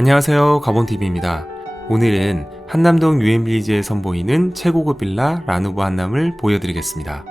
안녕하세요. 가본TV입니다. 오늘은 한남동 유엔빌리지에 선보이는 최고급 빌라 라누브 한남을 보여드리겠습니다.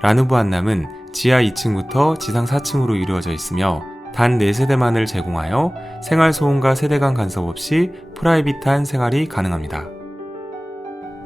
라누브 한남은 지하 2층부터 지상 4층으로 이루어져 있으며 단 4세대만을 제공하여 생활 소음과 세대 간 간섭 없이 프라이빗한 생활이 가능합니다.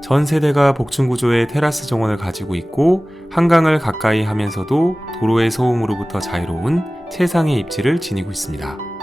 전 세대가 복층 구조의 테라스 정원을 가지고 있고 한강을 가까이 하면서도 도로의 소음으로부터 자유로운 최상의 입지를 지니고 있습니다.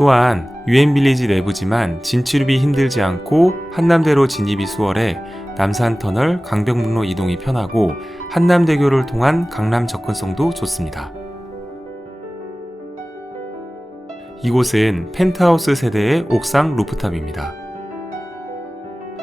또한 유엔빌리지 내부지만 진출입이 힘들지 않고 한남대로 진입이 수월해 남산터널 강병문로 이동이 편하고 한남대교를 통한 강남 접근성도 좋습니다. 이곳은 펜트하우스 세대의 옥상 루프탑입니다.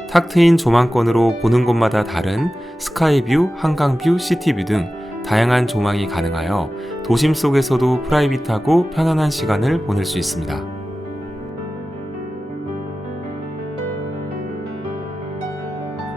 탁 트인 조망권으로 보는 곳마다 다른 스카이뷰, 한강뷰, 시티뷰 등 다양한 조망이 가능하여 도심 속에서도 프라이빗하고 편안한 시간을 보낼 수 있습니다.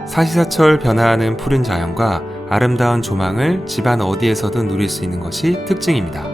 사시사철 변화하는 푸른 자연과 아름다운 조망을 집안 어디에서든 누릴 수 있는 것이 특징입니다.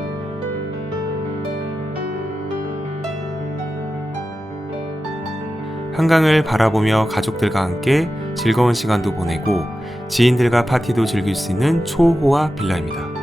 한강을 바라보며 가족들과 함께 즐거운 시간도 보내고 지인들과 파티도 즐길 수 있는 초호화 빌라입니다.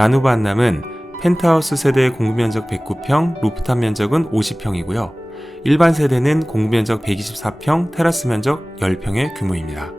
라누브 한남은 펜트하우스 세대 공구 면적 109평, 루프탑 면적은 50평이고요. 일반 세대는 공구 면적 124평, 테라스 면적 10평의 규모입니다.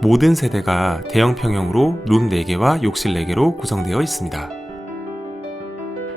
모든 세대가 대형 평형으로 룸 4개와 욕실 4개로 구성되어 있습니다.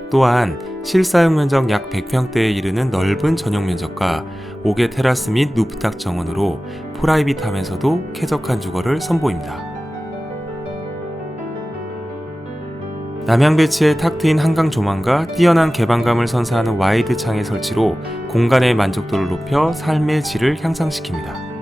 또한 실사용 면적 약 100평대에 이르는 넓은 전용 면적과 5개 테라스 및 루프탑 정원으로 프라이빗하면서도 쾌적한 주거를 선보입니다. 남양 배치의 탁 트인 한강 조망과 뛰어난 개방감을 선사하는 와이드 창의 설치로 공간의 만족도를 높여 삶의 질을 향상시킵니다.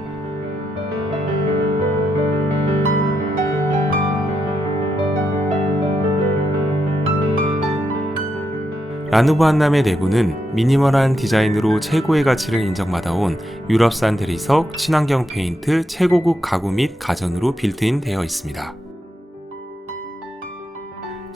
라누브 한남의 내부는 미니멀한 디자인으로 최고의 가치를 인정받아온 유럽산 대리석, 친환경 페인트, 최고급 가구 및 가전으로 빌트인 되어 있습니다.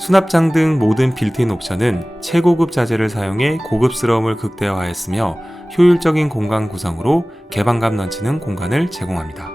수납장 등 모든 빌트인 옵션은 최고급 자재를 사용해 고급스러움을 극대화하였으며 효율적인 공간 구성으로 개방감 넘치는 공간을 제공합니다.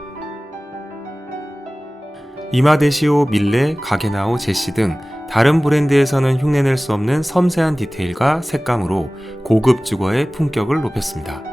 이마데시오, 밀레, 가게나우, 제시 등 다른 브랜드에서는 흉내낼 수 없는 섬세한 디테일과 색감으로 고급 주거의 품격을 높였습니다.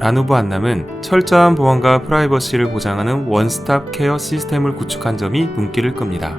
라누브 한남은 철저한 보안과 프라이버시를 보장하는 원스톱 케어 시스템을 구축한 점이 눈길을 끕니다.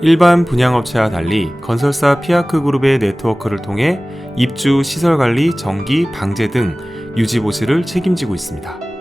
일반 분양업체와 달리 건설사 피아크 그룹의 네트워크를 통해 입주, 시설 관리, 전기, 방제 등 유지 보수를 책임지고 있습니다.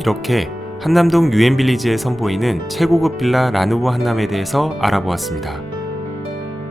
이렇게 한남동 유엔빌리지에 선보이는 최고급 빌라 라누브 한남에 대해서 알아보았습니다.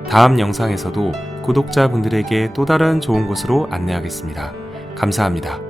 다음 영상에서도 구독자분들에게 또 다른 좋은 곳으로 안내하겠습니다. 감사합니다.